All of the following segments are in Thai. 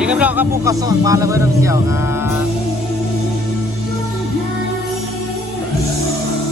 นี่ก็เราก็พวกกระสอนมาแล้วเพื่อนำเสี่ยวครับ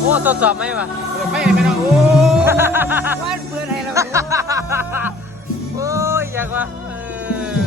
โอ้ทดสอบไหมวะเปิดไม่ไม่ต้องโอ้ว่านเปิดให้เราโอ้ยอยากว่าเออ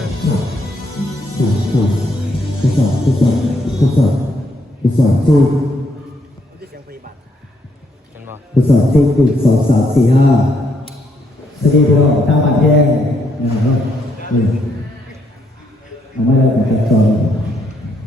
ทดสอบทดสอบทดสอบทดสอบสู้ที่เสียงพยาบาลเห็นบ่ทดสอบสู้หนึ่งสองสามสี่ห้าสวัสดีพี่น้องทางบ้านแย่งนะครับ ไม่ได้แต่ตอน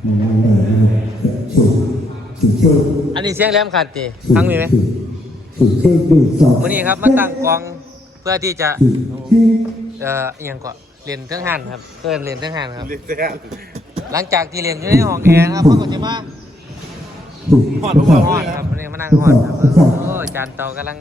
มองไม่ได้นะครับชูชูชูอันนี้เสียงแหลมขาดตีทั้งมีไหมชูชูหนึ่งสองวันนี้ครับมาตั้งกองเพื่อที่จะเอ่ออหยังก็เรียนเทั้งหันครับเพื่อนเรียนเทั้งหันครับ หลังจากที่เรียนอยู่ในห้องแอร์ครับเขาก็จะมาหอดทุกคนฮอดครับวันนี้มานั่งฮอดครับโอ้ยจานเตากำลัง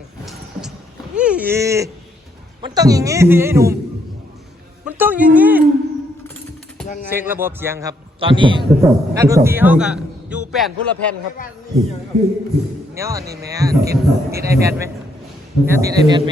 อี้มันต้องอย่างงี้สิไอ้หนุ่มมันต้องอย่างงี้ เช็คระบบเสียงครับ ตอนนี้ทดสอบนักดนตรีเขาก็อยู่แป้นพุ่ละแผ่นครับชูชูเนี่ยอันนี้แม่ติดติดไอแพดไหมเนี่ยติดไอแพดไหม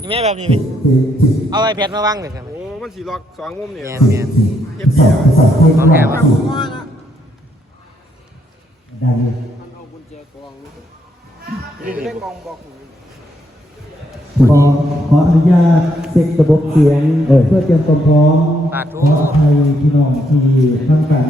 นี่แม่แบบนี้ไหมชูชูเอาไอแพดมาวางเลยครับโอ้มันสีล็อกสองมุมเนี่ยแม่นแม่นเจ็บเสียทดสอบสู้เขาแก่ปะดังมันเอากุญแจกองนี่ได้กองบอก ขอขออนุญาตเช็คระบบเสียง เพื่อเตรียมความพร้อมปาดทุขออภัยพี่น้องที่ท่านกัน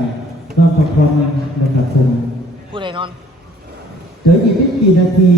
นอนพักผ่อนนะครับผมผู้ใดนอนเดี๋ยวอีกไม่กี่นาที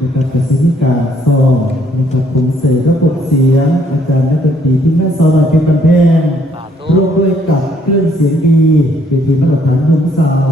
นะครับจะสิ้นการซ้อมนะครับผมเสร็จระบบเสียง อาจารย์นักดนตรีที่แม่ซ้อมเราเป็นกันแพงปาดทุร่วมด้วยกับเครื่องเสียงดีเป็นทีมมาตรฐานนุ่มสาว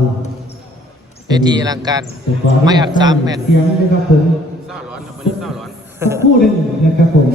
เวทีอลังการไม่อัดสามแผ่นเสียงนะครับผม ครู่หนึ่งนะครับผม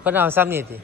เพิ่นเอาซ้ำนี่ติ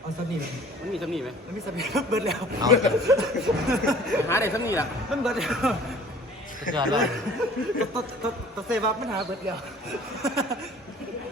เอาสักนิดมันมีสักนิดไหมมันมีสักนิดเบิดแล้วเอาหาได้สักนิดอะมันเบิดแล้วสุดยอดเลยตัวตัวตัวเซฟับมันหาเบิดแล้ว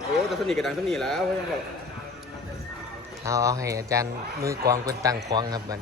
โอ้ตัวสักนิดกระดังสักนิดแล้วเพราะยังแบบเอาเอาให้อาจารย์มือกลองเป็นตั้งควงครับบัดน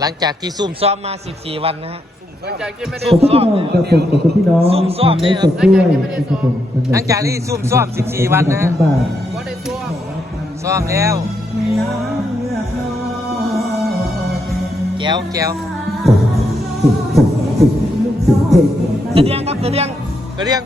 หลังจากที่ซุ่มซ้อมมา 14 วันนะฮะ หลังจากที่ไม่ได้ขอบคุณพี่น้องครับผมขอบคุณพี่น้องซุ่มซ้อมเนี่ยครับในสดด้วยนะครับผมหลังจากที่ซุ่มซ้อม 14 วันนะฮะ บาทก็ได้ตัวซ้อมแล้ว แก้วแก้วกระเดียงครับกระเดียงกระเดียง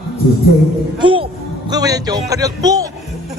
ปุ๊คือไม่ใช่โจกกระเดียงปุ๊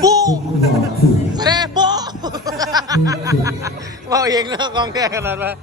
ปุ๊แสดงปุ๊ ว่าเองนะกองแค่ขนาดนั้น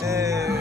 เออ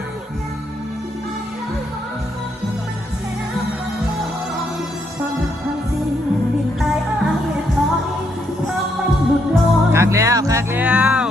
คักแล้วคักแล้ว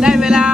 ได้เวลา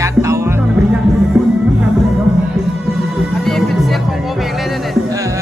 จารเตาอะอันนี้เป็นเสียงของผมเองเลยเนี่ยเออ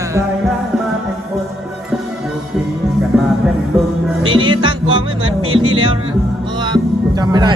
ปีนี้ตั้งกองไม่เหมือนปีที่แล้วนะเพราะว่าจำไม่ได้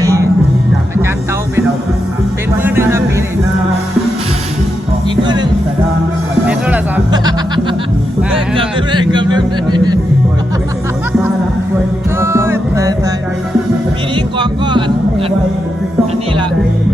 อาจารย์ Bye.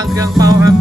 ฟังเครื่องเป่าครับ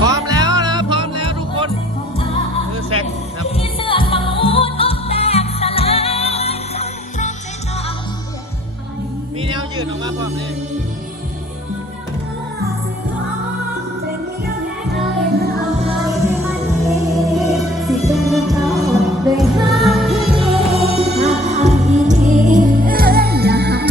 พร้อมแล้วนะพร้อมแล้วทุกคนมือแซกครับมีแนวยืนออกมาพร้อมเลย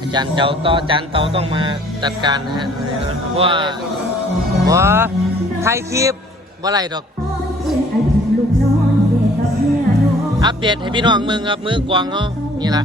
อาจารย์เจ้าต่ออาจารย์เตาต้องมาจัดการนะฮะเพราะว่าเพราะว่าถ่ายคลิปว่าไรดอก อัปเดตให้พี่น้องมึงครับมือกวางเขานี่ละ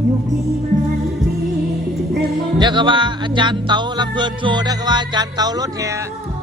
เรียกว่าอาจารย์เตาลำเพลินโชว์เรียกว่าอาจารย์เตารถแห่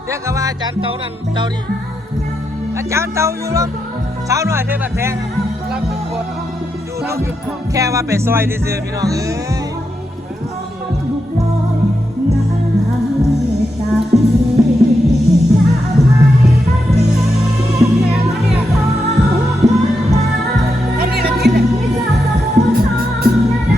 เรียกว่าอาจารย์เตานั่นเตานี่อาจารย์เตาอยู่ลำสาวหน่อยเทบัดแพงลำทุกคนอยู่ลำแค่ว่าไปซอยดิเสือพี่น้องเอ้ย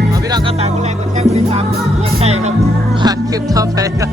เอาพี่น้องครับตามคนแรงคนแจ้งคนติดตามอย่าใช่ครับผ่านคลิปต่อไปครับ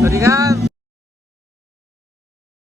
สวัสดีครับ